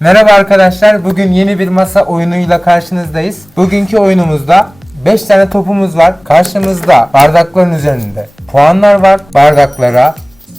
Merhaba arkadaşlar. Bugün yeni bir masa oyunuyla karşınızdayız. Bugünkü oyunumuzda 5 tane topumuz var. Karşımızda bardakların üzerinde puanlar var. Bardaklara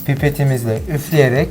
pipetimizle üfleyerek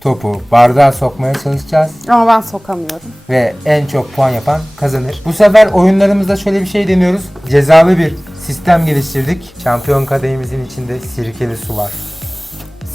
topu bardağa sokmaya çalışacağız Ama ben sokamıyorum. ve en çok puan yapan kazanır. Bu sefer oyunlarımızda şöyle bir şey deniyoruz. Cezalı bir sistem geliştirdik. Şampiyon kadehimizin içinde sirkeli su var.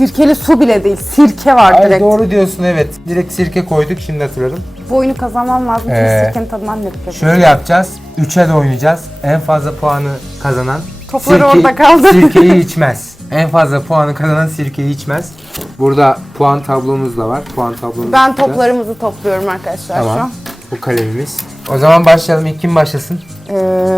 Sirkeli su bile değil, sirke var Ay direkt. doğru diyorsun evet. Direkt sirke koyduk şimdi hatırladım. Bu oyunu kazanmam lazım çünkü Ee, sirkenin tadından nefret ediyorum. Şöyle yapacağız. 3'e de oynayacağız. En fazla puanı kazanan Topları orada kaldı. Sirkeyi içmez. En fazla puanı kazanan sirkeyi içmez. Burada puan tablomuz da var. Puan tablomuz Ben da- toplarımızı topluyorum arkadaşlar şu Tamam. an. Bu kalemimiz. O zaman başlayalım. İlk kim başlasın? Ee,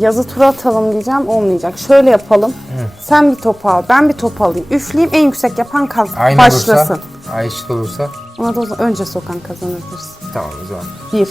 yazı tura atalım diyeceğim, olmayacak. Şöyle yapalım. Sen bir top al, ben bir top alayım. Üfleyeyim, en yüksek yapan kaz Aynı başlasın. olursa, eşit olursa. Ona da o zaman önce sokan kazanır diyorsun. Tamam o zaman. 1,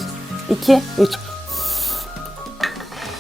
2, 3.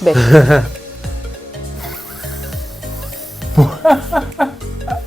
5.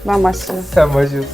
ben başlıyorum. Sen başlıyorsun.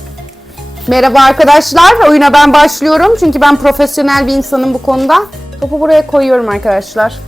Merhaba arkadaşlar. Oyuna ben başlıyorum. Çünkü ben profesyonel bir insanım bu konuda. Topu buraya koyuyorum arkadaşlar.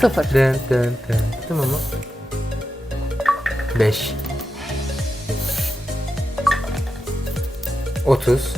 Sıfır. Dın dın dın. Tamam mı? 5 30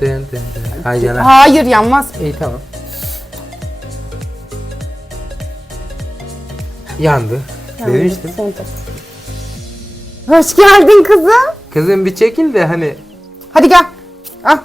Dın dın dın. Hay yana. Hayır yanmaz. İyi tamam. Yandı. Demiştim. Son top. Hoş geldin kızım. Kızım bir çekil de hani. Hadi gel. Ah,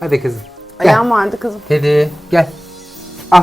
Hadi kızım. Gel. ayağım vardı kızım. Hadi gel. Al.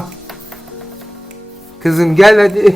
Kızım gel hadi.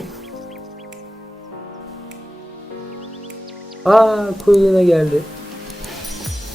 Aa kuyruğuna geldi.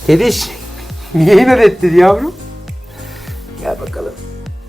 Kediş. Niye inat ettin yavrum? Gel bakalım.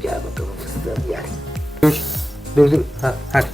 Gel bakalım fıstığım gel. Dur. Dur dur. Ha, hadi.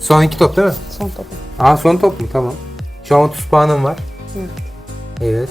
Son iki top değil mi? Son topu. Aa son top mu? Tamam. Şu an 30 puanım var. Evet.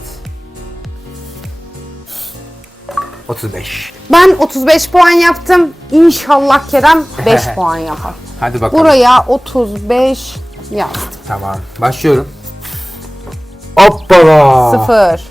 35. Ben 35 puan yaptım. İnşallah Kerem 5 puan yapar. Hadi bakalım. Buraya 35 yazdım. Tamam. Başlıyorum. Hoppala. 0.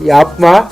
Yapma.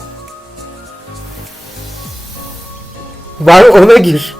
Bari ona gir.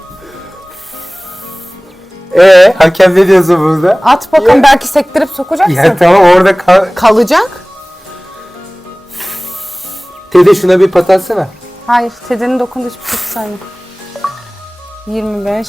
Ee, hakem ne diyorsun burada? At bakalım Ya. belki sektirip sokacaksın. Ya tamam orada kal. Kalacak. Tede şuna bir pat atsana. Hayır, Ted'in dokunduğu hiçbir şey sayma. 25.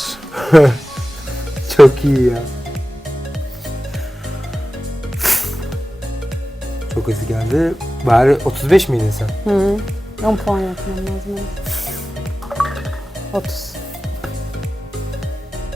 Çok iyi ya. Çok hızlı geldi. Bari 35 miydin sen? 10 puan yapmam lazım. evet. 30.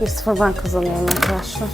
1-0 ben kazanıyorum arkadaşlar.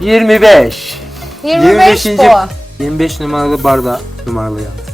25. 25 puan. 25 numaralı barda numaralı yalnız.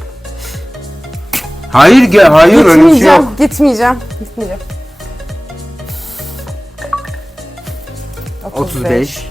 Hayır gel hayır öyle bir şey Gitmeyeceğim, yok. gitmeyeceğim, gitmeyeceğim. 35.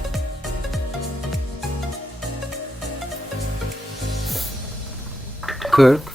Kırk.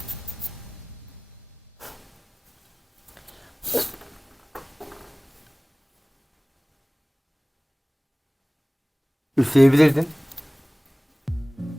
Üfleyebilirdin.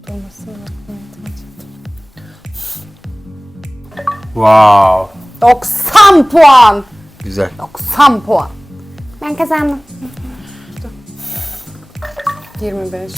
Durmasın, Wow. 90 puan. Güzel. 90 puan. Ben kazandım. 25.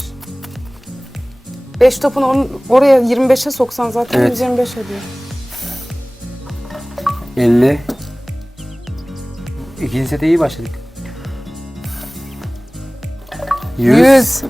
5 topun or- oraya 25'e soksan zaten Evet. 125 ediyor. 50. İkinci sete iyi başladık. 100.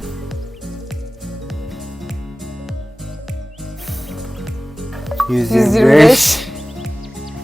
100. 125.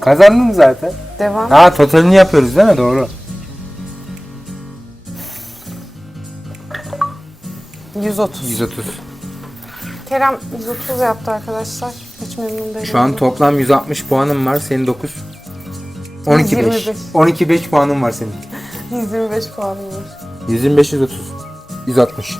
Kazandın zaten. Devam. Ha totalini yapıyoruz değil mi? Doğru. 130. 130. Kerem 130 yaptı arkadaşlar. Hiç memnun değilim. Şu an toplam 160 puanım var. Senin 9. 12 5. 125. 12 5 puanım var senin. 125 puanım var. 125 130. 160.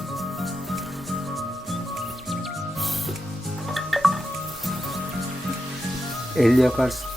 Elli yakarsın.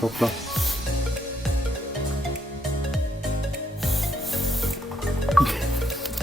Toplam.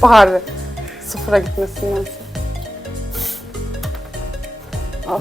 Bari sıfıra gitmesindense.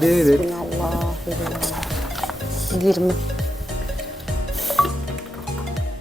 Evet. Allah. 20.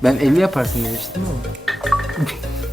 Ben 50 yaparsın demiştim ama.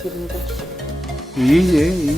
25. İyi iyi iyi.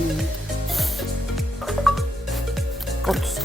30.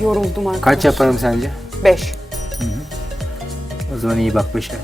Yoruldum arkadaşlar. Kaç yaparım sence? 5. O zaman iyi bak 5'e.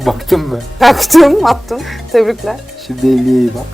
Baktın mı? Baktım, attım. Tebrikler. Şimdi 50'ye iyi bak.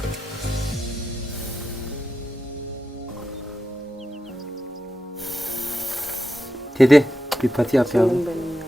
Tedi bir pati yap yavrum. Canım benim ya.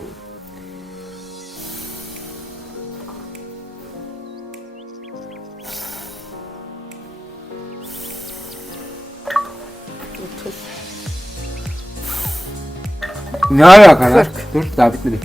Ne alaka lan? Dur daha bitmedi.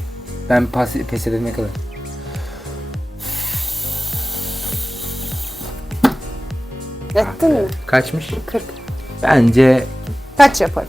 Ben pas, pes edene kadar. Ettin mi? Kaçmış? 40. Bence Kaç yaparım?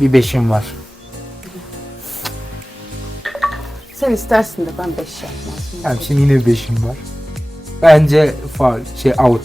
bir beşim var. Sen istersin de ben 5 yapmazdım. Tamam şimdi yine bir beşim var. Bence faul, şey out.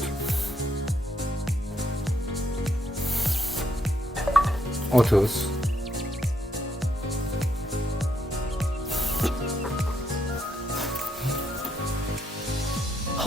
Otuz.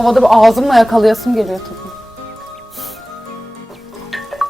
Havada bir ağzımla yakalayasım geliyor topu.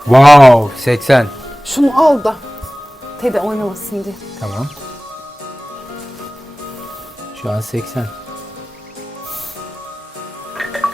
Wow 80. Şunu al da. Teddy oynamasın diye. Tamam. Şu an 80.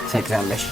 85.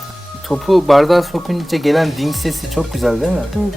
Topu bardağa sokunca gelen ding sesi çok güzel değil mi? Hı hı.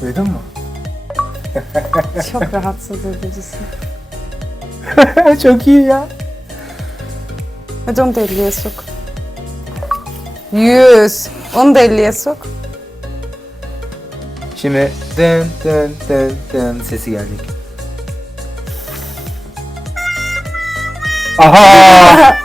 Duydun mu? Çok rahatsız edicisin. çok iyi ya. Hadi onu da 50'ye sok. 100. Onu da 50'ye sok. Şimdi dın dın dın dın sesi gelecek. Aha!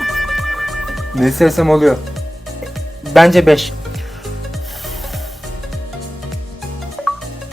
ne istersem oluyor. Bence 5.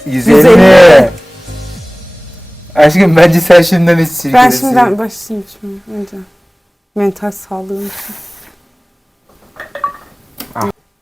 150. 150. Aşkım bence sen şimdiden hiç Ben sirkelesin. şimdiden başlayayım şimdi. Önce. Mental sağlığım için.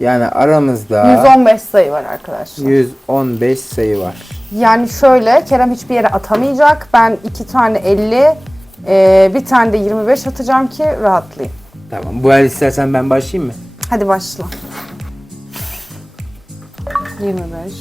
Yani aramızda 115 sayı var arkadaşlar. 115 sayı var. Yani şöyle Kerem hiçbir yere atamayacak. Ben iki tane 50, e, bir tane de 25 atacağım ki rahatlayayım. Tamam. Bu el istersen ben başlayayım mı? Hadi başla. 25.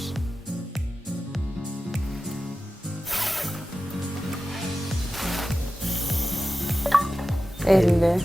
Elli.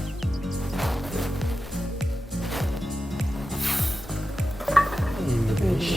Elli beş.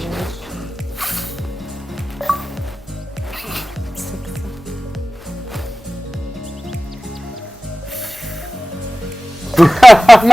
Seksen.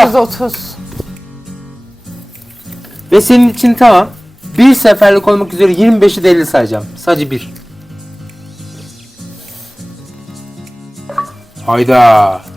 Yüz otuz. Ve senin için tamam. Bir seferlik olmak üzere 25'i de 50 sayacağım. Sadece bir. Hayda.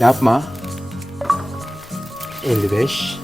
Yapma. 55.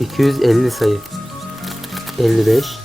250 sayı. 55.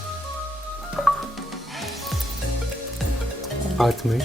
60.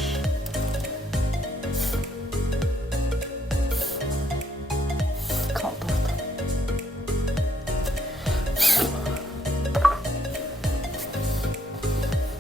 Kaldı.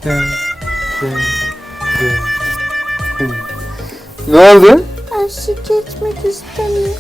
Dın, dın, dın, dın. Ne oldu? Şu geçmek istemiyorum.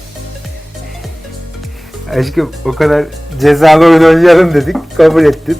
Aşkım o kadar cezalı oyun oynayalım dedik. Kabul ettin.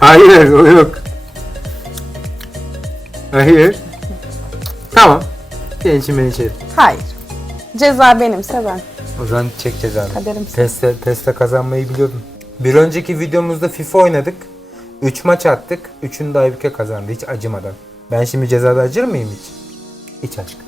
Hayır o yok. Hayır. Tamam. Senin için ben içerim. Hayır. Ceza benimse ben. O zaman çek cezanı. Kaderim sen. Teste, teste kazanmayı biliyordum. Bir önceki videomuzda FIFA oynadık. 3 maç attık. 3'ünü de Aybüke kazandı hiç acımadan. Ben şimdi cezada acır mıyım hiç? İç aşkım.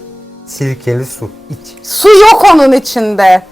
Sirkeli su. iç. Su yok onun içinde.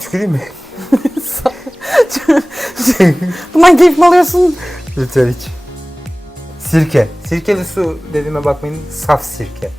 Tüküreyim mi? Bundan keyif mi alıyorsun? Lütfen iç. Sirke. Sirkeli su dediğime bakmayın. Saf sirke.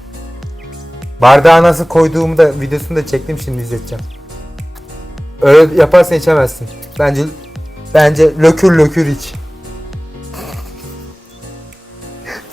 Bardağa nasıl koyduğumu da videosunu da çektim şimdi izleteceğim. Öyle yaparsan içemezsin. Bence bence lökür lökür iç.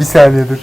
Bir saniye dur.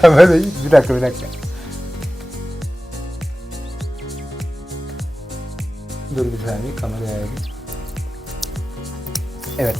Kamerayı bir dakika bir dakika. Dur bir saniye kameraya ayarlayayım. Evet.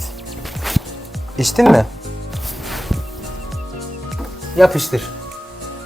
İçtin mi? Yapıştır.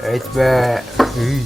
Evet be. Üy.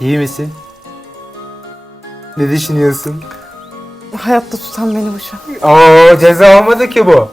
İyi misin? Ne düşünüyorsun? Hayatta tutan beni bu şu an. Oo ceza olmadı ki bu.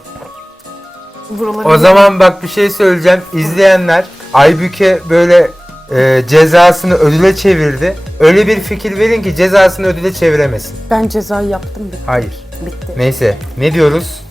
Buraları O zaman bak bir şey söyleyeceğim. İzleyenler Aybüke böyle e, cezasını ödüle çevirdi. Öyle bir fikir verin ki cezasını ödüle çeviremesin. Ben cezayı yaptım bitti. Hayır. bitti. Neyse ne diyoruz?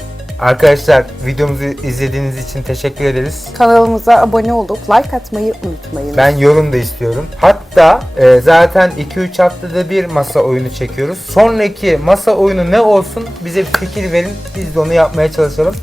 Arkadaşlar videomuzu izlediğiniz için teşekkür ederiz. Kanalımıza abone olup like atmayı unutmayın. Ben yorum da istiyorum. Hatta e, zaten 2-3 haftada bir masa oyunu çekiyoruz. Sonraki masa oyunu ne olsun bize bir fikir verin. Biz de onu yapmaya çalışalım.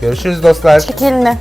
Görüşürüz dostlar. Çek elini.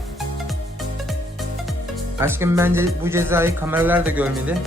Aşkım bence bu cezayı kameralar da görmeli.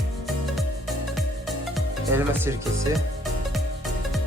Elma sirkesi.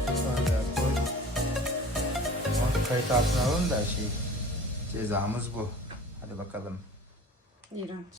Şöyle koy. Onu kayıt altına alalım da şey. Cezamız bu. Hadi bakalım. İğrenç.